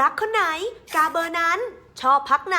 รักคนไหน กาเบอร์นั้น ชอบพักไหน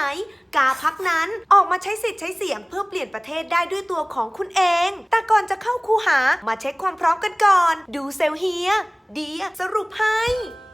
กาพักนั้นออกมาใช้สิทธิ์ใช้เสียงเพื่อเปลี่ยนประเทศได้ด้วยตัวของคุณเอง แต่ก่อนจะเข้าคูหามาเช็คความพร้อมกันก่อน ดูเซลเฮียดีสรุปให้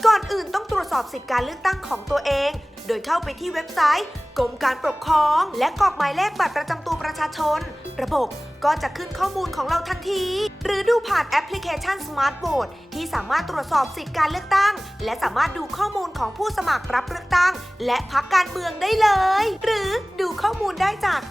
ก่อนอื่นต้องตรวจสอบสิทธิการเลือกตั้งของตัวเอง โดยเข้าไปที่เว็บไซต์ กรมการปกครอง และกรอกหมายเลขบัตรประจำตัวประชาชน ระบบก็จะขึ้นข้อมูลของเราทันที หรือดูผ่านแอปพลิเคชัน Smart Vote ที่สามารถตรวจสอบสิทธิการเลือกตั้ง และสามารถดูข้อมูลของผู้สมัครรับเลือกตั้ง และพักการเมืองได้เลย หรือ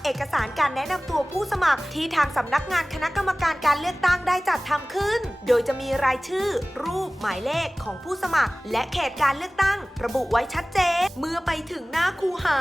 เอกสารการแนะนำตัวผู้สมัคร ที่ทางสำนักงานคณะกรรมการการเลือกตั้งได้จัดทำขึ้น โดยจะมีรายชื่อ รูป หมายเลขของผู้สมัคร และเขตการเลือกตั้ง ระบุไว้ชัดเจน เมื่อไปถึงหน้าคูหา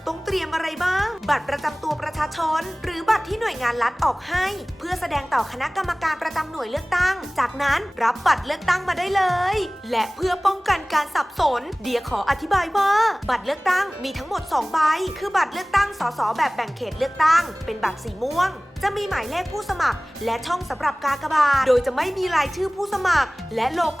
ต้องเตรียมอะไรบ้าง บัตรประจำตัวประชาชน หรือบัตรที่ น่วยงานรัฐออกให้ เพื่อแสดงต่อคณะกรรมการประจำหน่วยเลือกตั้ง จากนั้นรับบัตรเลือกตั้งมาได้เลย และเพื่อป้องกันการสับสน เดียขออธิบายว่า บัตรเลือกตั้งมีทั้งหมด 2 ใบ คือบัตรเลือกตั้งสสแบบแบ่งเขตเลือกตั้ง เป็นบัตรสีม่วงจะมีหมายเลขผู้สมัคร และช่องสำหรับกากบาท โดยจะไม่มีรายชื่อผู้สมัคร และโลโ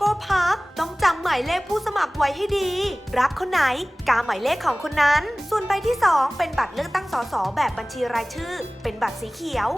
ก้พัก ต้องจำหมายเลขผู้สมัครไว้ให้ดี รักคนไหน กาหมายเลขของคนนั้น ส่วนใบที่ 2 เป็นบัตรเลือกตั้งสสแบบบัญชีรายชื่อ เป็นบัตรสีเขียว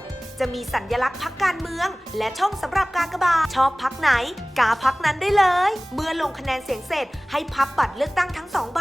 จะมีสัญลักษณ์พักการเมือง และช่องสำหรับกากบาทชอบพักไหน กาพักนั้นได้เลย เมื่อลงคะแนนเสียงเสร็จ ให้พับบัตรเลือกตั้งทั้งสองใบ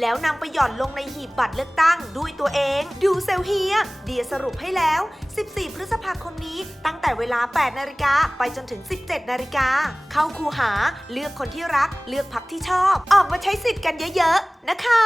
แล้วนำไปหย่อนลงในหีบบัตรเลือกตั้งด้วยตัวเอง ดูเซลเฮีย เดียสรุปให้แล้ว 14 พฤษภาคมนี้ ตั้งแต่เวลา 8 นาฬิกาไปจนถึง 17 นาฬิกา เข้าคูหา เลือกคนที่รัก เลือกพักที่ชอบ ออกมาใช้สิทธิ์กันเยอะๆ นะคะ